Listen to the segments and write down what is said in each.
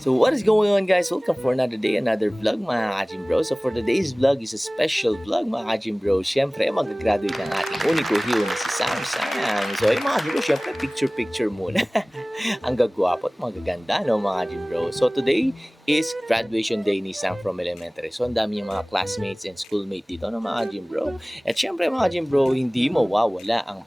So what is going on guys? Welcome for another day, another vlog mga kajim bro. So for today's vlog is a special vlog mga kajim bro. Siyempre mag-graduate ng ating uniko hero na si Sam Sam. So ayun mga bro, siyempre picture picture muna. Ang gagwapo at magaganda no mga kajim bro. So today is graduation day ni Sam from elementary. So ang dami yung mga classmates and schoolmates dito no mga kajim bro. At syempre mga kajim bro, hindi mawawala ang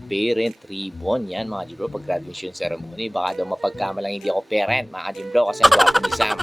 parent ribbon. Yan mga kajim bro pag graduation ceremony. Baka daw mapagkamalang hindi ako parent mga kajim bro kasi ang gwapo ni Sam.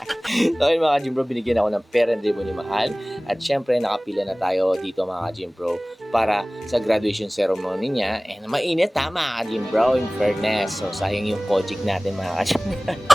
so ayun mga kajim bro, binigyan ako ng parent ribbon ni Mahal. At syempre nakapila na tayo dito mga kajim bro para sa graduation ceremony niya. And mainit ha mga kajim bro in fairness. So sayang yung kojik natin mga So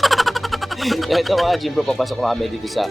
ito mga kajim bro, papasok na kami dito sa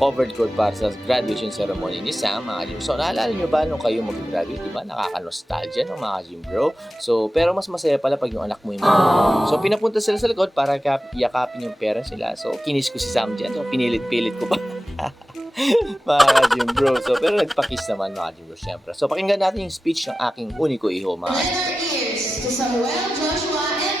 covered court para sa graduation ceremony ni Sam, mga kajim. So, naalala nyo ba nung kayo mag-graduate, di ba? Nakaka-nostalgia no, mga kajim, bro. So, pero mas masaya pala pag yung anak mo yung mga So, pinapunta sila sa likod para kap- yakapin yung parents nila. So, kinis ko si Sam dyan. So, pinilit-pilit ko pa. mga kajim, bro. So, pero nagpakiss naman, mga kajim, bro, syempre. So, pakinggan natin yung speech ng aking uniko iho, mga our ears to Samuel, Joshua, and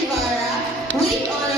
Guevara with honors,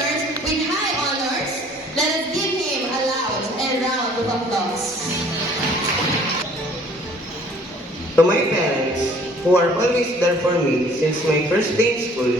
To my parents, who are always there for me since my first day in school,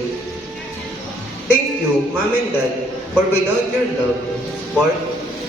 thank you, Mom and Dad, for without your love, support,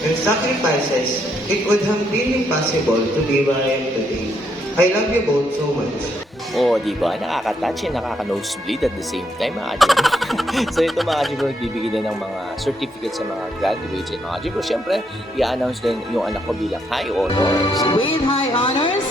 and sacrifices, it would have been impossible to be where I am today. I love you both so much. Oh, di ba? Nakaka-touch and nakaka-nosebleed at the same time, mga kajim. so, ito mga kajim, bro, nagbibigay din ng mga certificates sa mga graduates and mga kajim. Bro, syempre, i-announce din yung anak ko bilang high honors. With high honors,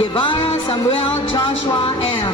Guevara Samuel Joshua M.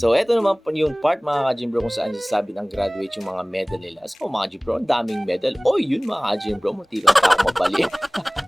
So, eto naman yung part mga ka-gym bro kung saan sasabi ng graduate yung mga medal nila. So, mga ka-gym bro, ang daming medal. O, yun mga ka-gym bro, mutilang pa ako mabali.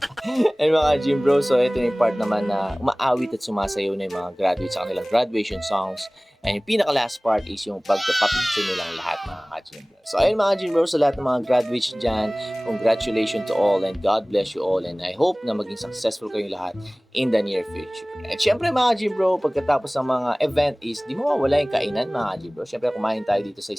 And mga ka-gym bro, so ito yung part naman na umaawit at sumasayaw na yung mga graduates sa kanilang graduation songs. And yung pinaka-last part is yung pagpapapicture nilang lahat mga ka-gym bro. So, ayun mga ka-gym bro, sa lahat ng mga graduates dyan, congratulations to all and God bless you all. And I hope na maging successful kayong lahat in the near future. At syempre mga G bro, pagkatapos ng mga event is di mawawala yung kainan mga G bro. Syempre kumain tayo dito sa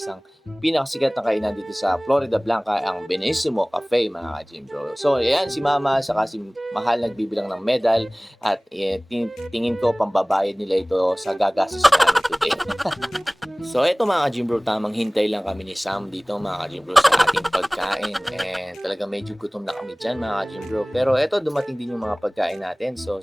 isang pinakasikat na kainan dito sa Florida Blanca, ang Benissimo Cafe mga G bro. So ayan, si mama saka si Mahal nagbibilang ng medal at eh, tin- tingin ko pambabayad nila ito sa gagastos today. So, eto mga ka-gym bro, tamang hintay lang kami ni Sam dito mga ka-gym bro sa ating pagkain. And talaga medyo gutom na kami dyan mga ka-gym bro. Pero eto, dumating din yung mga pagkain natin. So,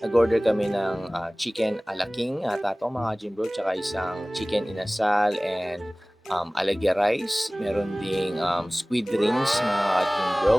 nag-order kami ng ah, chicken ala king ata to mga ka-gym bro. Tsaka isang chicken inasal and um, alagya rice. Meron ding um, squid rings mga ka-gym bro.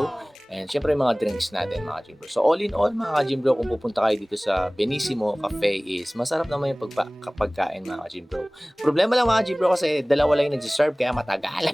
And syempre mga drinks natin mga gym bro. So all in all mga gym bro, kung pupunta kayo dito sa Benissimo Cafe is masarap naman yung pagpa- pagkain mga gym bro. Problema lang mga gym bro kasi dalawa lang yung nag-serve kaya matagal.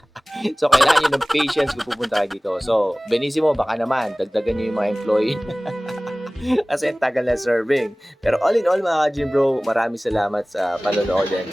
so kailangan nyo ng patience kung pupunta kayo dito. So Benissimo baka naman dagdagan nyo yung mga employee. Kasi tagal na serving. Pero all in all mga gym bro, maraming salamat sa panonood and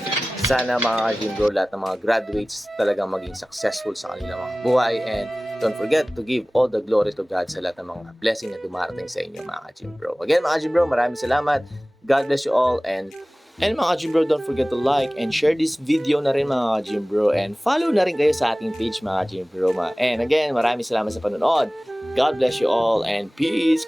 sana mga gym bro, lahat ng mga graduates talagang maging successful sa kanilang mga buhay and don't forget to give all the glory to God sa lahat ng mga blessing na dumarating sa inyo mga gym bro. Again mga gym bro, maraming salamat. God bless you all and And mga gym bro, don't forget to like and share this video na rin mga gym bro and follow na rin kayo sa ating page mga gym bro. And again, maraming salamat sa panonood. God bless you all and peace.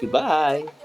Goodbye.